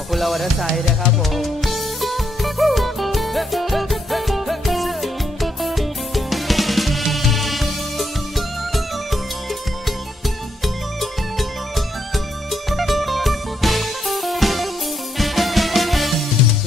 อบคุณเราวัฒชัยนะครับผม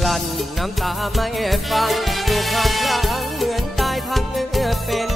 ลั้นน้ำตาไม่ฟังถูกหักหลังเหมือนตายทั้งเป็น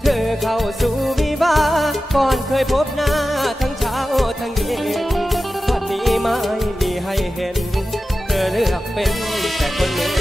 เธอเข้าสู่วิวาก่อนเคยพบหน้าทั้งเช้าทั้งเย็นวันนี้ไม่ เป็นแต่คนหนึ่ง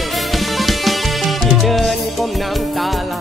ที่เดินก้มน้ำตาหล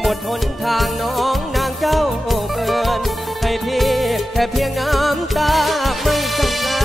หมดหนทางน้องนางเจ้าเกิน ให้พี่แค่เพียงน้ำตาไม่สั่งน้ำ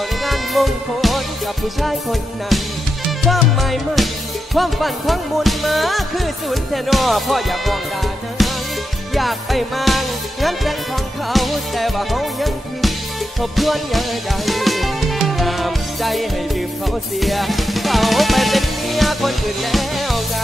เท่าในงานมงคลกับผู้ชายคนนั้น ความหมายมัน ความฝันทั้งมุนมาคือศูนย์แทนอพ่ออยากมองดานางอยากไปมังงานแต่งของเขา แต่ว่าเขายังคิดทบทวนยังใดห้ามใจให้ลืมเขาเสีย เขาไปเป็นเมียคนอื่นแล้วไง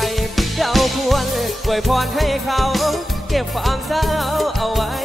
เราควรอวยพรให้เขา เก็บความเศร้าเอาไว้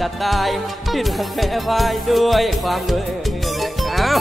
จะตายที่หลังแพ้พายด้วยความมือยแรงอ้าว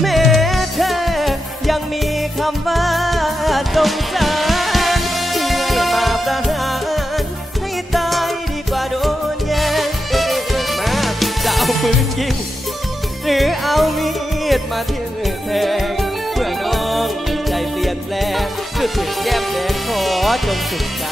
แม้เธอยังมีคำว่าสงสารที่มาประหารให้ตายดีกว่าโดนแย่งมาจะเอาปืนยิง หรือเอามีดมาทิ่แทงเพื่อน้องใจเปลี่ยนแปลงคือถึงแก้มแดงขอจงสุขใจ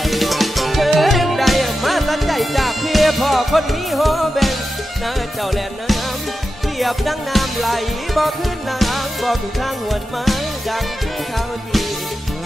คนมีหอแบ่งน้าเจ้าแหลนน้ำเปรียบดังน้ำไหลบ่ขึ้นน้ำบ่มีทางหวนมาดังข้าวที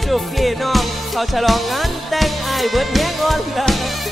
สุขพี่น้องเขาฉลองงานแต่งอายเบิดแหงอ่อนละ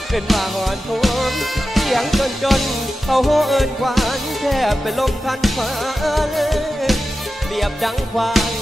เป็นมาหอนผมเสียงจนจนๆเขาโหเอินขวานแทบเป็นลมพันฟ้าเลยเปรียบดังควาย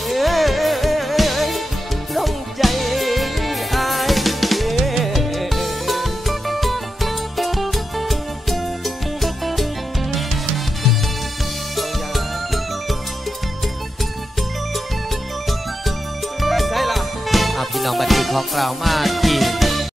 พี่น้องบันทึกของเรามากอีก